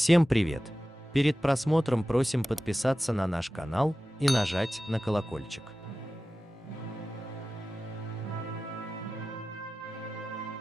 Всем привет! Перед просмотром просим подписаться на наш канал и нажать на колокольчик.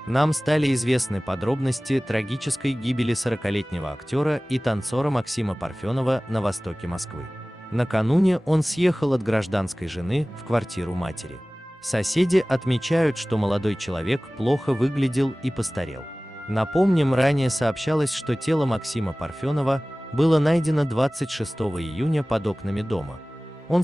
Нам стали известны подробности трагической гибели 40-летнего актера и танцора Максима Парфенова на востоке Москвы. Накануне он съехал от гражданской жены в квартиру матери. Соседи отмечают, что молодой человек плохо выглядел и постарел. Напомним, ранее сообщалось, что тело Максима Парфенова было найдено 26 июня под окнами дома. Он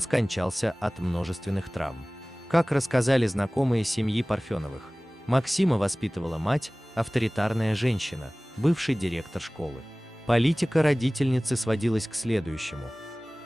скончался от множественных травм. Как рассказали знакомые семьи Парфеновых, Максима воспитывала мать, авторитарная женщина, бывший директор школы. Политика родительницы сводилась к следующему.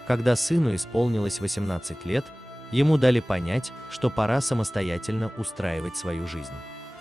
Когда сыну исполнилось 18 лет, ему дали понять, что пора самостоятельно устраивать свою жизнь.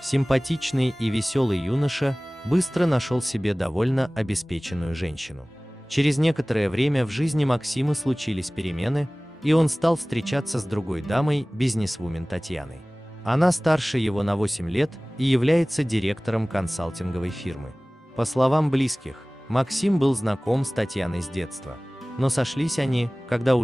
Симпатичный и веселый юноша быстро нашел себе довольно обеспеченную женщину. Через некоторое время в жизни Максима случились перемены, и он стал встречаться с другой дамой, бизнесвумен Татьяной. Она старше его на 8 лет и является директором консалтинговой фирмы. По словам близких, Максим был знаком с Татьяной с детства. Но сошлись они, когда у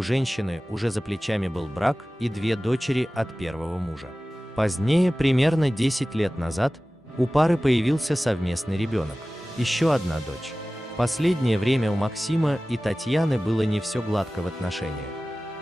женщины уже за плечами был брак и две дочери от первого мужа. Позднее, примерно 10 лет назад, у пары появился совместный ребенок, еще одна дочь. Последнее время у Максима и Татьяны было не все гладко в отношениях.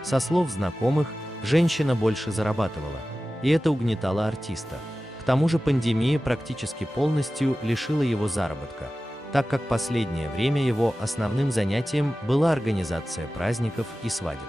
Со слов знакомых, женщина больше зарабатывала, и это угнетало артиста. К тому же пандемия практически полностью лишила его заработка, так как последнее время его основным занятием была организация праздников и свадеб.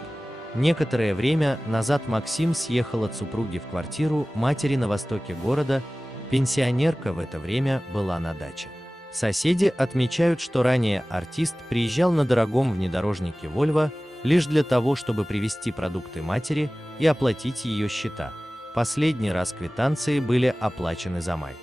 Некоторое время назад Максим съехал от супруги в квартиру матери на востоке города, пенсионерка в это время была на даче. Соседи отмечают, что ранее артист приезжал на дорогом внедорожнике Volvo лишь для того, чтобы привезти продукты матери и оплатить ее счета. Последний раз квитанции были оплачены за май.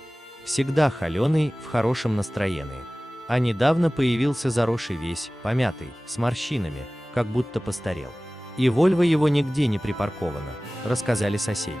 Всегда холеный, в хорошем настроении. А недавно появился заросший весь, помятый, с морщинами, как будто постарел. И Вольво его нигде не припарковано, рассказали соседи.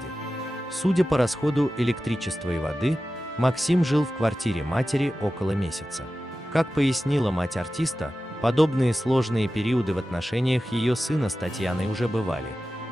Судя по расходу электричества и воды, Максим жил в квартире матери около месяца. Как пояснила мать артиста, подобные сложные периоды в отношениях ее сына с Татьяной уже бывали,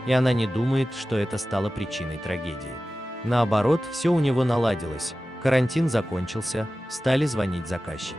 и она не думает, что это стало причиной трагедии. Наоборот, все у него наладилось, карантин закончился, стали звонить заказчики.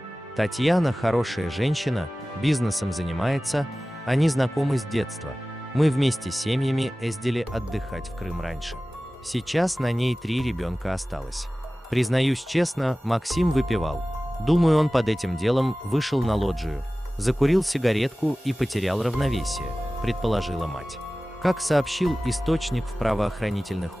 Татьяна хорошая женщина, бизнесом занимается, они знакомы с детства. Мы вместе с семьями ездили отдыхать в Крым раньше. Сейчас на ней три ребенка осталось. Признаюсь честно, Максим выпивал. Думаю, он под этим делом вышел на лоджию, закурил сигаретку и потерял равновесие, предположила мать. Как сообщил источник в правоохранительных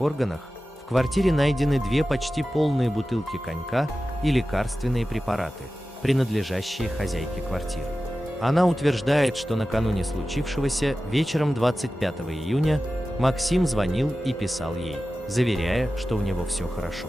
органах, в квартире найдены две почти полные бутылки конька и лекарственные препараты, принадлежащие хозяйке квартиры. Она утверждает, что накануне случившегося вечером 25 июня Максим звонил и писал ей, заверяя, что у него все хорошо.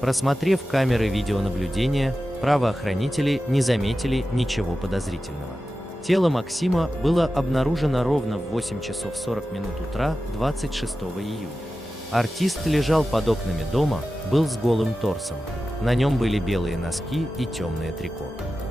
Просмотрев камеры видеонаблюдения, правоохранители не заметили ничего подозрительного. Тело Максима было обнаружено ровно в 8 часов 40 минут утра 26 июня. Артист лежал под окнами дома, был с голым торсом. На нем были белые носки и темное трико.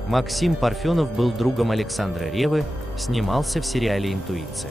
Максим Парфенов был другом Александра Ревы, снимался в сериале «Интуиция».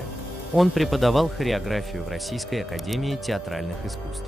Он преподавал хореографию в Российской академии театральных искусств.